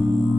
Mm-hmm.